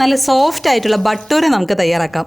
നല്ല സോഫ്റ്റ് ആയിട്ടുള്ള ബട്ടൂര നമുക്ക് തയ്യാറാക്കാം.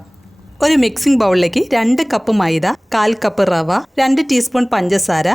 ഒരു മിക്സിംഗ് ബൗളിലേക്ക് രണ്ട് കപ്പ് മൈദ കാൽ കപ്പ് റവ രണ്ട് ടീസ്പൂൺ പഞ്ചസാര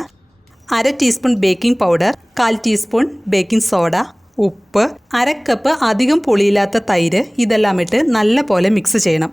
അര ടീസ്പൂൺ ബേക്കിംഗ് പൗഡർ കാൽ ടീസ്പൂൺ ബേക്കിംഗ് സോഡ ഉപ്പ് അര കപ്പ് അധികം പുളിയില്ലാത്ത തൈര് ഇതെല്ലാം ഇട്ട് നല്ല പോലെ മിക്സ് ചെയ്യണം.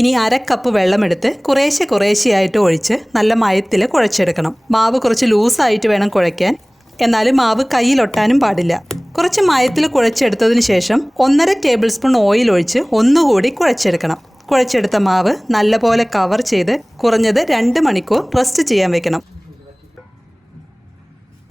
ഇനി അര കപ്പ് വെള്ളമെടുത്ത് കുറേശ്ശെ കുറേശ്ശെയായിട്ട് ഒഴിച്ച് നല്ല മയത്തിൽ കുഴച്ചെടുക്കണം. മാവ് കുറച്ച് ലൂസായിട്ട് വേണം കുഴയ്ക്കാൻ. എന്നാലും മാവ് കയ്യിലൊട്ടാനും പാടില്ല. കുറച്ച് മയത്തിൽ കുഴച്ചെടുത്തതിന് ശേഷം ഒന്നര ടേബിൾ സ്പൂൺ ഓയിൽ ഒഴിച്ച് ഒന്നുകൂടി കുഴച്ചെടുക്കണം. കുഴച്ചെടുത്ത മാവ് നല്ലപോലെ കവർ ചെയ്ത് കുറഞ്ഞത് രണ്ട് മണിക്കൂർ റെസ്റ്റ് ചെയ്യാൻ വെക്കണം.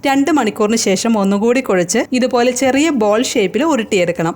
രണ്ട് മണിക്കൂറിന് ശേഷം ഒന്നുകൂടി കുഴച്ച് ഇതുപോലെ ചെറിയ ബോൾ ഷേപ്പിൽ ഉരുട്ടിയെടുക്കണം.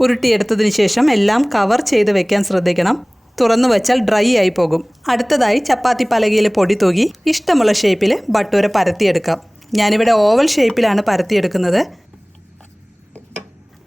ഉരുട്ടിയെടുത്തതിന് ശേഷം എല്ലാം കവർ ചെയ്ത് വെക്കാൻ ശ്രദ്ധിക്കണം. തുറന്നു വെച്ചാൽ ഡ്രൈ ആയി പോകും. അടുത്തതായി ചപ്പാത്തി പലകയിൽ പൊടി തൂകി ഇഷ്ടമുള്ള ഷേപ്പിൽ ബട്ടൂര പരത്തിയെടുക്കാം. ഞാനിവിടെ ഓവൽ ഷേപ്പിലാണ് പരത്തിയെടുക്കുന്നത്.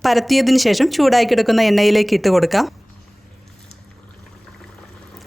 പരത്തിയതിന് ശേഷം ചൂടാക്കി കിടക്കുന്ന എണ്ണയിലേക്ക് ഇട്ട് കൊടുക്കാം.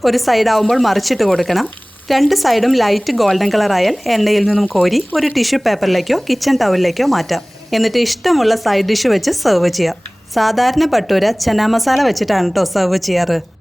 ഒരു സൈഡ് ആവുമ്പോൾ മറിച്ചിട്ട് കൊടുക്കണം. രണ്ട് സൈഡും ലൈറ്റ് ഗോൾഡൻ കളറായാൽ എണ്ണയിൽ നിന്നും കോരി ഒരു ടിഷ്യൂ പേപ്പറിലേക്കോ കിച്ചൺ ടവലിലേക്കോ മാറ്റാം. എന്നിട്ട് ഇഷ്ടമുള്ള സൈഡ് ഡിഷ് വെച്ച് സെർവ് ചെയ്യാം. സാധാരണ പട്ടൂര ചന മസാല വെച്ചിട്ടാണ് കേട്ടോ സെർവ് ചെയ്യാറ്.